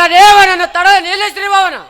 ಬಲದೇವನನ್ನು ತಡೆದು ನಿಲ್ಲಿಸಿರುವವನು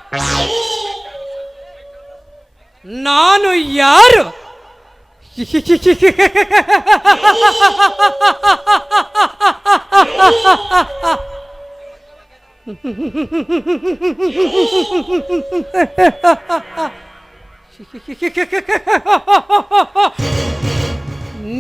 ನಾನು ಯಾರು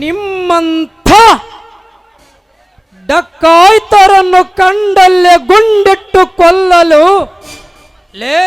ನಿಮ್ಮಂಥ ಡಕ್ಕಾಯ್ತರನ್ನು ಕಂಡಲ್ಲೇ ಗುಂಡಿಟ್ಟು ಕೊಲ್ಲಲು. ಲೇ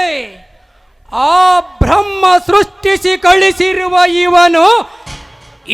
ಆ ಬ್ರಹ್ಮ ಸೃಷ್ಟಿಸಿ ಕಳಿಸಿರುವ ಇವನು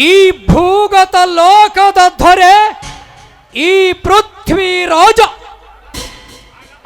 ಈ ಭೂಗತ ಲೋಕದ ದೊರೆ ಈ ಪೃಥ್ವಿ ರಾಜ.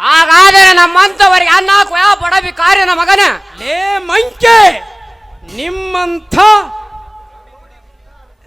ಹಾಗಾದರೆ ನಮ್ಮಂಥವರಿಗೆ ಅನ್ನ ಹಾಕುವ ಯಾವ ಬಡಬಿಕಾರ್ಯನ ಮಗನ. ಲೇ ಮಂಕೆ ನಿಮ್ಮಂಥ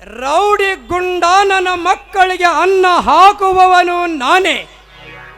ರೌಡಿ ಗುಂಡಾನನ ಮಕ್ಕಳಿಗೆ ಅನ್ನ ಹಾಕುವವನು ನಾನೇ.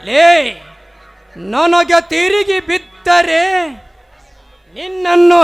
ಲೇ ನನಗೆ ತಿರುಗಿ ಬಿದ್ದರೆ ನಿನ್ನನ್ನು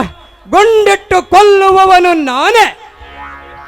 ಗುಂಡಿಟ್ಟು ಕೊಲ್ಲುವವನು ನಾನೇ.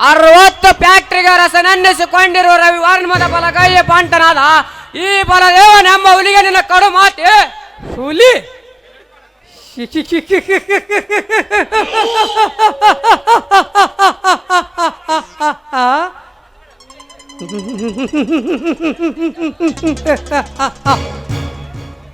ಅರವತ್ತು ಫ್ಯಾಕ್ಟರಿಗೆ ರಸನನ್ನಿಸಿಕೊಂಡಿರುವ ರವಿ ವರ್ಮದ ಬಲಗೈಯ ಪಾಂಟನಾದ ಈ ಬಲದೇವ ನಮ್ಮ ಹುಲಿಗೆ ನಿನ್ನ ಕಡು ಮಾತೆ. ಹುಲಿ?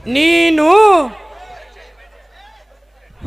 ನೀನು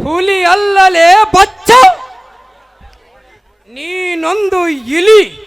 ಹುಲಿ ಅಲ್ಲಲೇ ಬಚ್ಚ. ನೀನೊಂದು ಇಲಿ.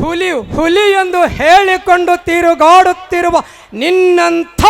ಹುಲಿ ಹುಲಿ ಎಂದು ಹೇಳಿಕೊಂಡು ತಿರುಗಾಡುತ್ತಿರುವ ನಿನ್ನಂಥ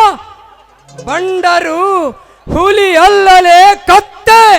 ಬಂಡರು ಹುಲಿ ಅಲ್ಲಲೇ ಕತ್ತೆ.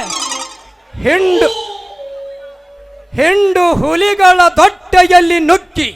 ಹಿಂಡು. ಹೆಂಡು ಹುಲಿಗಳ ದೊಟ್ಟೆಯಲ್ಲಿ ನುಗ್ಗಿ,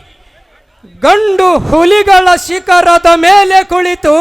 ಗಂಡು ಹುಲಿಗಳ ಶಿಖರದ ಮೇಲೆ ಕುಳಿತು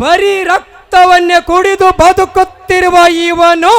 ಬರೀ ರಕ್ತವನ್ನೇ ಕುಡಿದು ಬದುಕುತ್ತಿರುವ ಇವನು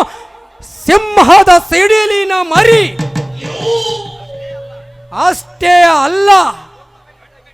ಸಿಂಹದ ಸಿಡಿಲಿನ ಮರಿ. ಅಷ್ಟೇ ಅಲ್ಲ,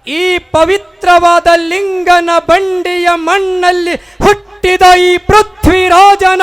ಈ ಪವಿತ್ರವಾದ ಲಿಂಗನ ಬಂಡಿಯ ಮಣ್ಣಲ್ಲಿ ಹುಟ್ಟಿದ ಈ ಪೃಥ್ವಿರಾಜನ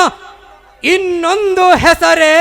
ಇನ್ನೊಂದು ಹೆಸರೇ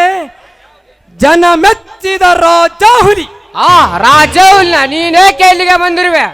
ಜನ ಮೆಚ್ಚಿದ ರಾಜಾಹುಲಿ. ಆ ರಾಜೌಲ್ನ ನೀನೇಕೆ ಇಲ್ಲಿಗೆ ಬಂದಿರುವೆ?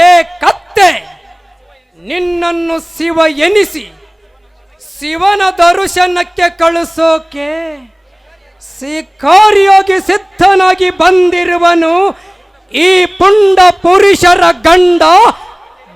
ಏ ಕತ್ತೆ ನಿನ್ನನ್ನು ಶಿವ ಎನಿಸಿ ಶಿವನ ದರ್ಶನಕ್ಕೆ ಕಳಿಸೋಕೆ ಶಿಕಾರಿಯಾಗಿ ಸಿದ್ಧನಾಗಿ ಬಂದಿರುವನು ಈ ಪುಂಡ ಪುರುಷರ ಗಂಡ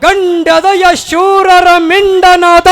ಗಂಡದ ಶೂರರ ಮಿಂಡನಾದ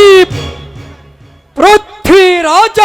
ಈ ಪೃಥ್ವಿರಾಜ.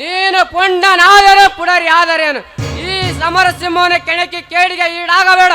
ನೀನು ಪುಂಡನಾದರೆ ಪುಡರಿ ಆದರೇನು? ಈ ಸಮರ ಸಿಂಹನ ಕೆಣಕಿ ಕೇಳಿಗೆ ಈಡಾಗಬೇಡ.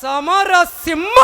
ಸಮರ ಸಿಂಹ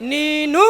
ನೀನು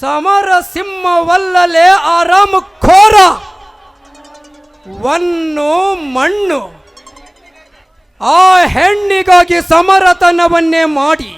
ಸಮರ ಸಿಂಹವಲ್ಲಲೇ ಆರಾಮ ಖೋರ ವನ್ನು ಮಣ್ಣು. ಆ ಹೆಣ್ಣಿಗಾಗಿ ಸಮರತನವನ್ನೇ ಮಾಡಿ,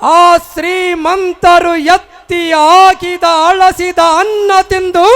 ಆ ಶ್ರೀಮಂತರು ಎತ್ತಿ ಹಾಕಿದ, ಅಳಸಿದ ಅನ್ನ ತಿಂದು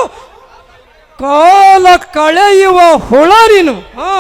ಕಾಲ ಕಳೆಯುವ ಹುಳರಿನು. ಹಾ,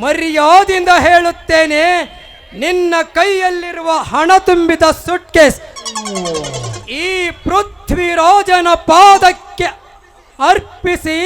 ಮರ್ಯಾದಿಂದ ಹೇಳುತ್ತೇನೆ, ನಿನ್ನ ಕೈಯಲ್ಲಿರುವ ಹಣ ತುಂಬಿದ ಸುಟ್ಕೇಸ್ ಈ ಪೃಥ್ವಿರಾಜನ ಪಾದಕ್ಕೆ ಅರ್ಪಿಸಿ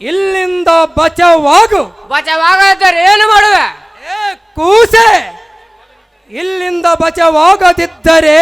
ಇಲ್ಲಿಂದ ಬಚವಾಗು. ಬಚವಾಗದಿದ್ದರೆ ಏನು ಮಾಡುವೆ? ಏ ಕೂಸೆ. ಇಲ್ಲಿಂದ ಬಚಾವಾಗದಿದ್ದರೆ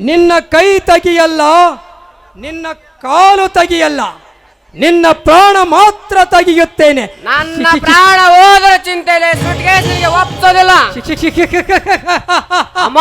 ನಿನ್ನ ಕೈ ತಗಿಯಲ್ಲ ನಿನ್ನ ಕಾಲು ತೆಗೆಯಲ್ಲ ನಿನ್ನ ಪ್ರಾಣ ಮಾತ್ರ ತೆಗೆಯುತ್ತೇನೆ. ನನ್ನ ಪ್ರಾಣ ಹೋದ್ರ ಚಿಂತೆಲೆ ಸುಟ್ಕೇಸಿಗೆ ಒಪ್ಪೋದಿಲ್ಲ ಅಮ್ಮ!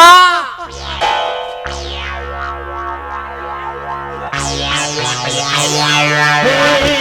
ವೀರಂಗಳು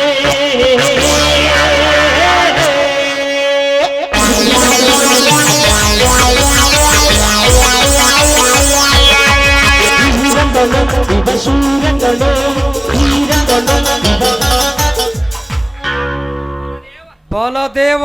ಬಲದೇವ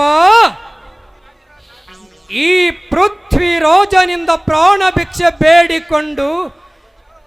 ಈ ಪೃಥ್ವಿರಾಜನಿಂದ ಪ್ರಾಣ ಭಿಕ್ಷೆ ಬೇಡಿಕೊಂಡು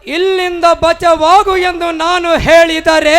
ಇಲ್ಲಿಂದ ಬಚವಾಗು ಎಂದು ನಾನು ಹೇಳಿದರೆ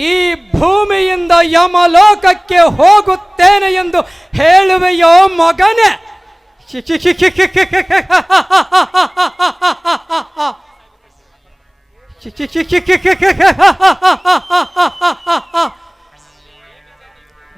ಈ ಭೂಮಿಯಿಂದ ಯಮಲೋಕಕ್ಕೆ ಹೋಗುತ್ತೇನೆ ಎಂದು ಹೇಳುವೆಯೋ ಮಗನೇ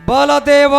ಬಲದೇವ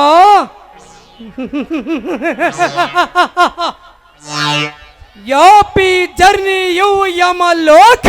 ಯಾಪಿ ಜರ್ನಿ ಯು ಯಮ ಲೋಕ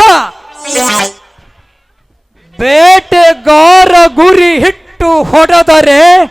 ಬೇಟೆಗಾರ ಗುರಿ ಹಿಟ್ಟು ಹೊಡೆದರೆ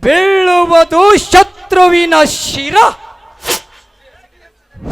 ಬೀಳುವುದು ಶತ್ರುವಿನ ಶಿರ.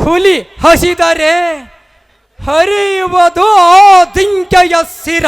ಹುಲಿ ಹಸಿದರೆ ಹರಿಯುವುದು ದಿಂಕೆಯ ಸಿರ.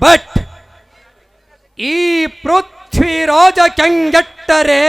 ಬಟ್ ಈ ಪೃಥ್ವಿರಾಜ ಕೆಂಗೆಟ್ಟರೆ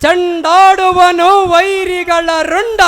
ಚಂಡಾಡುವನು ವೈರಿಗಳ ರುಂಡ.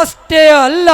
ಅಷ್ಟೇ ಅಲ್ಲ.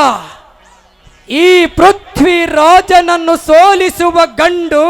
ಈ ಪೃಥ್ವಿ ರಾಜನನ್ನು ಸೋಲಿಸುವ ಗಂಡು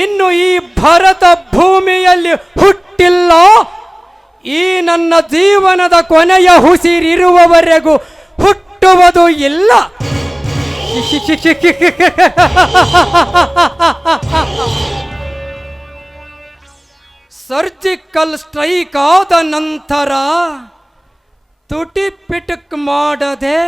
ಇನ್ನು ಈ ಭರತ ಭೂಮಿಯಲ್ಲಿ ಹುಟ್ಟಿಲ್ಲ. ಈ ನನ್ನ ಜೀವನದ ಕೊನೆಯ ಹುಸಿರಿರುವವರೆಗೂ ಹುಟ್ಟುವುದು ಇಲ್ಲ. ಸರ್ಜಿಕಲ್ ಸ್ಟ್ರೈಕ್ ಆದ ನಂತರ ತುಟಿ ಪಿಟಕ್ ಮಾಡದೆ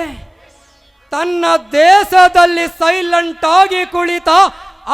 ತನ್ನ ದೇಶದಲ್ಲಿ ಸೈಲೆಂಟ್ ಆಗಿ ಕುಳಿತ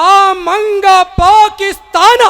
ಆ ಮಂಗ ಪಾಕಿಸ್ತಾನ.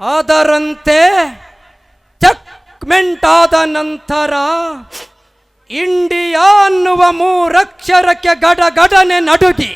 ಅದರಂತೆ ಚಕ್ಮೆಂಟ್ ಆದ ನಂತರ ಇಂಡಿಯಾ ಅನ್ನುವ ಮೂರಕ್ಷರಕ್ಕೆ ಗಡಗಡನೆ ನಡುಗಿ.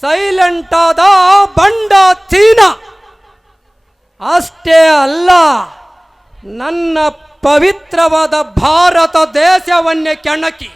ಸೈಲೆಂಟ್ ಆದ ಬಂಡ ಚೀನಾ. ಅಷ್ಟೇ ಅಲ್ಲ, ನನ್ನ ಪವಿತ್ರವಾದ ಭಾರತ ದೇಶವನ್ನೇ ಕೆಣಕಿ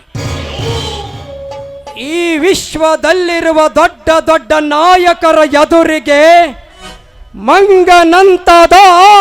ಈ ವಿಶ್ವದಲ್ಲಿರುವ ದೊಡ್ಡ ದೊಡ್ಡ ನಾಯಕರ ಎದುರಿಗೆ ಮಂಗನಂತದ ಆ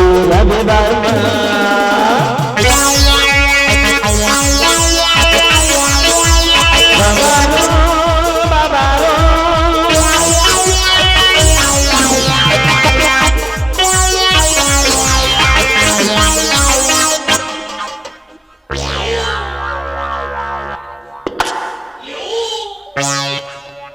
ನೋಡು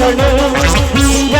ಬಂದ ಇವ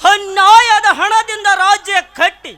ಅನ್ಯಾಯದ ಹಣದಿಂದ ರಾಜ್ಯ ಕಟ್ಟಿ.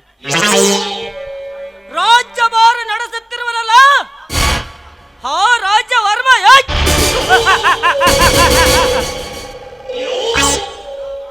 ರಾಜ್ಯಭಾರ ನಡೆಸುತ್ತಿರುವನಲ್ಲ? ಆ ರಾಜ್ಯ ವರ್ಮ ಯಾಕ್?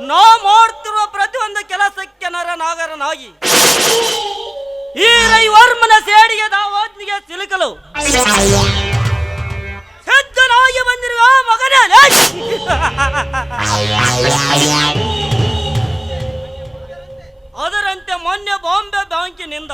ನಾ ಮಾಡ್ತಿರುವ ಪ್ರತಿಯೊಂದು ಕೆಲಸಕ್ಕೆ ನರನಾಗರನಾಗಿ. ಈ ರೈವರ್ಮನ ಸೇಡಿಗೆ ದಾವಾಜ್ನಿಗೆ ಸಿಲುಕಲು ಸಿದ್ಧನಾಗಿ ಬಂದಿರುವ ಮಗನೇ? ಅದರಂತೆ ಮೊನ್ನೆ ಬಾಂಬೆ ಬ್ಯಾಂಕಿನಿಂದ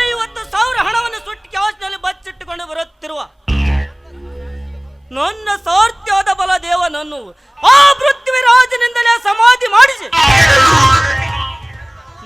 ಐವತ್ತು ಸಾವಿರ ಹಣವನ್ನು ಸುಟ್ಟು ಕ್ಯಾಶ್ನಲ್ಲಿ ಬಚ್ಚಿಟ್ಟುಕೊಂಡು ಬರುತ್ತಿರುವ ನನ್ನ ಸಾರ್ಥ್ಯದ ಬಲ ದೇವನನ್ನು ಆ ಪೃಥ್ವಿರಾಜನಿಂದಲೇ ಸಮಾಧಿ ಮಾಡಿಸಿ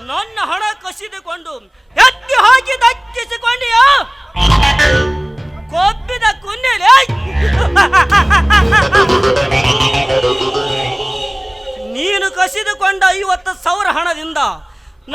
ನನ್ನ ಹಣ ಕಸಿದುಕೊಂಡು ಎತ್ತಿ ಹಾಕಿ ದಕ್ಕಿಸಿಕೊಂಡಿಯ ಕೊಬ್ಬಿದ ಕುನ್ನೆಲೆ ನೀನು ಕಸಿದುಕೊಂಡ ಐವತ್ತು ಸಾವಿರ ಹಣದಿಂದ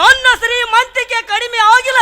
ನನ್ನ ಶ್ರೀಮಂತಿಕೆ ಕಡಿಮೆ ಆಗಿಲ್ಲ.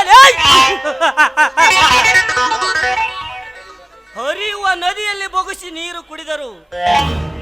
ಹರಿಯುವ ನದಿಯಲ್ಲಿ ಬೊಗಸಿ ನೀರು ಕುಡಿದರು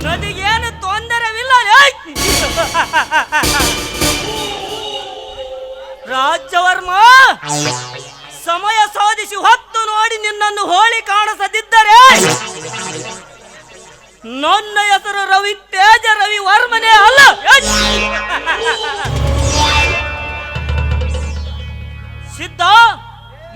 ನದಿಗೇನು ತೊಂದರೆವಿಲ್ಲ. ರಾಜ್ಯವರ್ಮ! ಸಮಯ ಸಾಧಿಸಿ ಹೊತ್ತು ನೋಡಿ ನಿನ್ನನ್ನು ಹೋಳಿ ಕಾಣಿಸದಿದ್ದರೆ ನನ್ನ ಹೆಸರು ರವಿ, ತೇಜ ರವಿ ವರ್ಮನೇ ಅಲ್ಲ. ಸಿದ್ಧ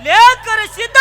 ಲೇಖರ ಸಿದ್ಧ.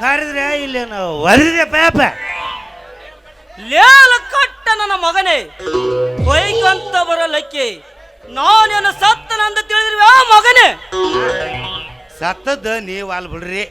ಕರೆದ್ರೆ ಇಲ್ಲಿ ನಾವು ಪಾಪ. ಲೇಲ ಕಟ್ಟ ನನ್ನ ಮಗನೇ ಹೊಯ್ಕಂತ ಬರಲಕ್ಕೆ ನಾನೇನು ಅಂತ ತಿಳಿದ್ರಿ ಆ ಮಗನೇ? ಸತ್ತದ ನೀವು ಅಲ್ಲಿ ಬಿಡ್ರಿ.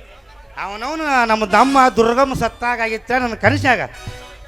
ಅವನವನು ನಮ್ಮ ದಮ್ಮ ದುರ್ಗಮ್ಮ ಸತ್ತಾಗಿತ್ತ ನನ್ನ ಕನಸಾಗ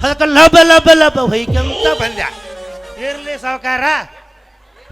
ಅದಕ್ಕೆ ಲಬ ಲಬ ಲಬ ಹೊಯ್ಕಂತ ಬಂದ. ಇರ್ಲಿ ಸಾವುಕಾರ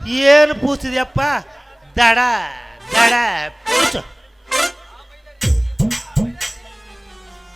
ಏನು ಪೂಸಿದ್ಯಪ್ಪ? ದಡ ದಡ ಪೂಚು.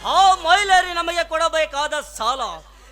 ಆ ಮಹಿಳೆಯರಿ ನಮಗೆ ಕೊಡಬೇಕಾದ ಸಾಲ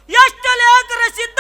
ಎಷ್ಟು ಲೇಖರ ಸಿದ್ಧ?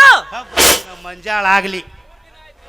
ಮಂಜಾಳ ಆಗಲಿ.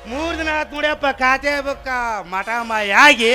ಮೂರು ದಿನ ಆತ್ ನೋಡ್ಯಪ್ಪ ಖಾತೆ ಬಕ್ಕ ಮಠ ಮಾಯಿ ಆಗಿ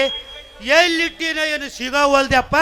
ಎಲ್ಲಿಟ್ಟಿನ ಏನು ಸಿಗೋವಲ್ದಪ್ಪ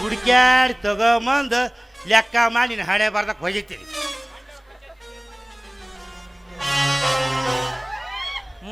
ಹುಡ್ಕ್ಯಾಡಿ ತಗೊಂಬಂದು ಲೆಕ್ಕ ಮಾಡಿ ನಿನ್ನ ಹಣೆ ಬರ್ದಕ್ಕೆ ಹೋಗಿತ್ತೀನಿ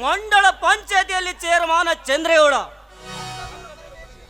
ಮಂಡಳ ಪಂಚಾಯತಿಯಲ್ಲಿ ಚೇರ್ಮಾನ ಚಂದ್ರೇಗೌಡ.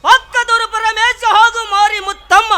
ಪಕ್ಕದೂರು ಪರಮೇಶ ಹಾಗೂ ಮಾರಿ ಮುತ್ತಮ್ಮ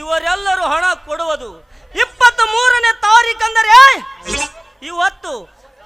ಇವರೆಲ್ಲರೂ ಹಣ ಕೊಡುವುದು. ಇಪ್ಪತ್ತ್ ಮೂರನೇ ತಾರೀಕಂದರೆ ಇವತ್ತು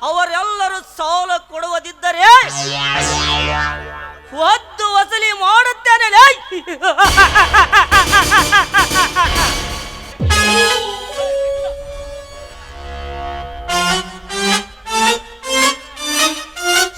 ಅವರೆಲ್ಲರೂ ಸಾಲ ಕೊಡುವುದಿದ್ದರೆ ಒದ್ದು ವಸೂಲಿ ಮಾಡುತ್ತೇನೆ.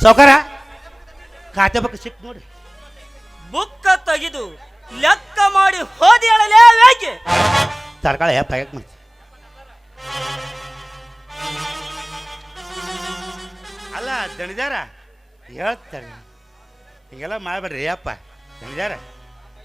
ಸೌಕರ ಖಾತೆ ಬಗ್ಗೆ ಸಿಕ್ ನೋಡ್ರಿ. ಬುಕ್ಕ ತೆಗೆದು ಲೆಕ್ಕ ಮಾಡಿ ಹೋದಿ ಹೇಳಲೇ ಹೇಗೆ ತರಕಾಳ ಪ್ಯಾಕೆಟ್ ಮಾಡಿ ಅಲ್ಲ ದಣಿದಾರ? ಹೇಳ್ತಾರೆ ಹಿಂಗೆಲ್ಲ ಮಾಡಬೇಡ್ರಿ ಅಪ್ಪ. ದಣಿದಾರ?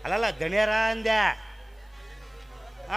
ಅಲ್ಲಲ್ಲ ದಣಿಯಾರ ಅಂದ್ಯ?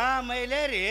ಆ ಮಹಿಳೆಯರಿ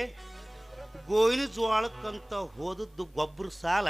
ಗೋವಿನ ಜೋಳಕ್ಕಂತ ಹೋದದ್ದು ಗೊಬ್ಬರ ಸಾಲ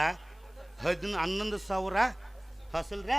ಹದಿನ ಹನ್ನೊಂದು ಸಾವಿರ. ಹಸಲ್ರ?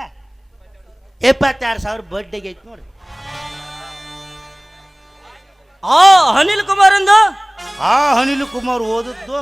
ಇಪ್ಪತ್ತಾರು ಸಾವಿರ ಬಡ್ಡಿಗೆ ಐತಿ ನೋಡ್ರಿ. ಆ ಅನಿಲ್ ಕುಮಾರ್ ಎಂದು ಆ ಅನಿಲ್ ಕುಮಾರ್ ಓದದ್ದು.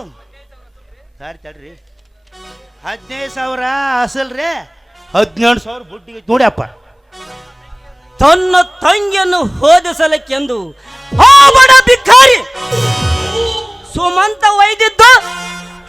ಸರಿ ತಡ್ರಿ. ಹದಿನೈದು ಸಾವಿರ ಅಸಲ್ರಿ ಹದಿನೇಳು ಸಾವಿರ ಬುಡ್ಡಿಗೆ ಐತಿ ನೋಡಿ ಅಪ್ಪ. ತನ್ನ ತಂಗಿಯನ್ನು ಹೋದಿಸಲಕ್ಕೆಂದು ಆ ಬಡ ಭಿಕ್ಕಾರಿ ಸುಮಂತ ಒಯ್ದಿದ್ದು?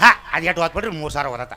ಹಾ ಅದು ಎಷ್ಟು ಓದ್ಬಿಡ್ರಿ? ಮೂರು ಸಾವಿರ ಓದತ್ತ.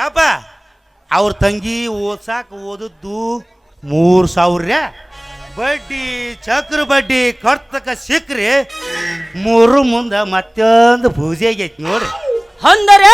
ಯಾಪ? ಅವ್ರ ತಂಗಿ ಓದ್ಸಾಕ ಓದದ್ದು ಮೂರು ಸಾವಿರ ಬಡ್ಡಿ ಚಕ್ರ ಬಡ್ಡಿ ಕರ್ತಕ ಸಿಕ್ರಿ ಮೂರು ಮುಂದೆ ಮತ್ತೊಂದು ಪೂಜೆ ಆಗೈತಿ ನೋಡ್ರಿ. ಅಂದರೆ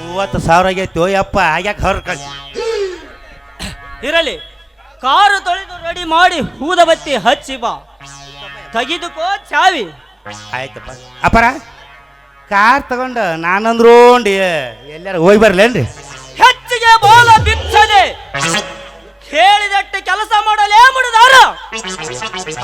ಮೂವತ್ತು ಸಾವಿರ ಆಗೈತಿ ಯಪ್ಪ ಆಗ್ಯಾಕ ಹೊರ ಇರಲಿ ಕಾರು ತೊಳೆದು ರೆಡಿ ಮಾಡಿ ಹೂದ ಬತ್ತಿ ಹಚ್ಚಿ ಬಾ. ತೆಗೆದುಕೋ ಚಾವಿ. ಆಯ್ತಪ್ಪ. ಅಪ್ಪರ ಕಾರ್ ತಗೊಂಡು ನಾನಂದ್ರೂ ಎಲ್ಲಾರು ಹೋಗಿ ಬರ್ಲೇನ್ರಿ.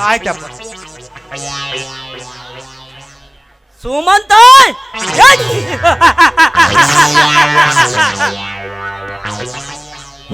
ಆಯ್ತಪ್ಪ ಸುಮಂತ!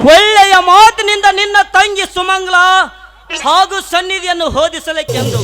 ಒಳ್ಳೆಯ ಮಾತಿನಿಂದ ನಿನ್ನ ತಂಗಿ ಸುಮಂಗ್ಲ ಹಾಗೂ ಸನ್ನಿಧಿಯನ್ನು ಹೋದಿಸಲಿಕ್ಕೆಂದು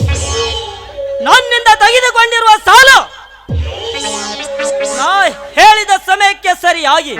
ನನ್ನಿಂದ ತೆಗೆದುಕೊಂಡಿರುವ ಸಾಲ! ನಾ ಹೇಳಿದ ಸಮಯಕ್ಕೆ ಸರಿಯಾಗಿ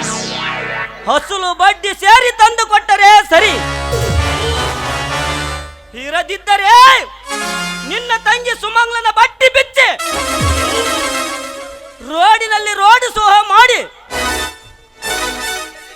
ಹಸುಲು ಬಡ್ಡಿ ಸೇರಿ ತಂದು ಕೊಟ್ಟರೆ ಸರಿ. ಇರದಿದ್ದರೆ ನಿನ್ನ ತಂಗಿ ಸುಮಂಗ್ಲನ ಬಟ್ಟಿ ಬಿಚ್ಚಿ ರೋಡಿನಲ್ಲಿ ರೋಡ್ ಸೋಹ ಮಾಡಿ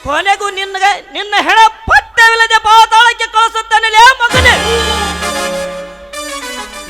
ಕೊನೆಗೂ ನಿನ್ನ ನಿನ್ನ ಹೆಣ ಪತ್ತೆವಿಲ್ಲದೆ ಪಾತಾಳಕ್ಕೆ ಕಳಿಸುತ್ತಾನೆ ಮಗನೇ.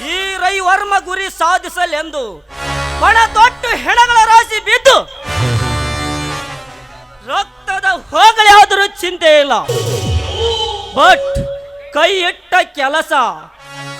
ಈ ರವಿವರ್ಮ ಗುರಿ ಸಾಧಿಸಲೆಂದು ಪಣ ತೊಟ್ಟು ಹೆಣಗಳ ರಾಶಿ ಬಿದ್ದು ರಕ್ತದ ಹೋಗಲಿ ಆದರೂ ಚಿಂತೆ ಇಲ್ಲ. ಬಟ್ ಕೈ ಕೆಲಸ.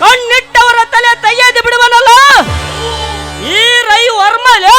ಕಣ್ಣಿಟ್ಟವರ ತಲೆ ತೆಗೆದು ಬಿಡುವನಲ್ಲ? ಈ ರೈ ವರ್ಮ ಲೇ.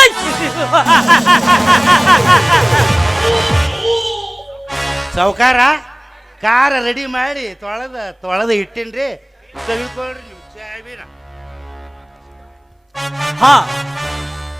ಸಾವುಕಾರ ಕಾರ ರೆಡಿ ಮಾಡಿ ತೊಳೆದ ತೊಳೆದ ಇಟ್ಟಿನ್ರಿ. ತೆಗೆದುಕೊಳ್ರಿ ನೀವು ಚಾವಿನ ಹಾ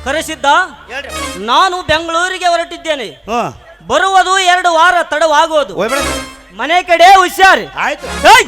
ಕರೆಸಿದ್ದ? ಹೇಳ್ರಿ. ನಾನು ಬೆಂಗಳೂರಿಗೆ ಹೊರಟಿದ್ದೇನೆ. ಹ್ಞೂ ಬರುವುದು ಎರಡು ವಾರ ತಡವಾಗೋದು. ಹೋಗ್ಬೇಡ. ಮನೆ ಕಡೆ ಹುಷಾರಿ. ಆಯ್ತು. ಏಯ್!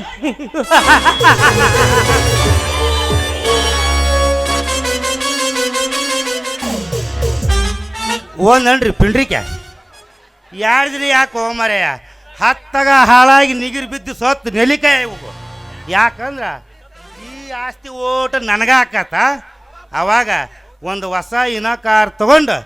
ಒಂದನ್ರಿ ಪಿಂಡ್ರಿಕೆ. ಯಾರ್ದ್ರಿ ಯಾಕೆ ಹೋಮರಯ್ಯ ಹತ್ತಗ ಹಾಳಾಗಿ ನಿಗಿರು ಬಿದ್ದು ಸೊತ್ತು ನೆಲಿಕಾಯಿ ಇವು ಯಾಕಂದ್ರ ಈ ಆಸ್ತಿ ಓಟ ನನಗ ಹಾಕತ್ತ ಅವಾಗ ಒಂದು ಹೊಸ ಇನ ಕಾರ್ ತಗೊಂಡು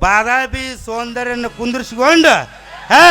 ಬಾದಾಬಿ ಸೌಂದರ್ಯನ ಕುಂದಿರ್ಸ್ಕೊಂಡು ಹಾ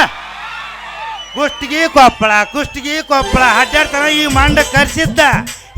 ಕುಷ್ಟಗಿ ಕೊಪ್ಪಳ ಕುಷ್ಟಗಿ ಕೊಪ್ಪಳ, ಅಡ್ಡಾಡ್ತಾನ ಈ ಮಂಡ ಕರ್ಸಿದ್ದ.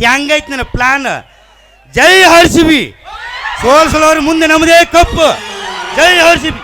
ಹೆಂಗೈತಿ ನನ್ನ ಪ್ಲಾನ್ ಜೈ ಹರ್ಸಿಬಿ ಸೋಲ್ಸಲವ್ರ ಮುಂದೆ ನಮ್ಮದೇ ಕಪ್ಪು. ಜೈ ಹರ್ಸಿಬಿ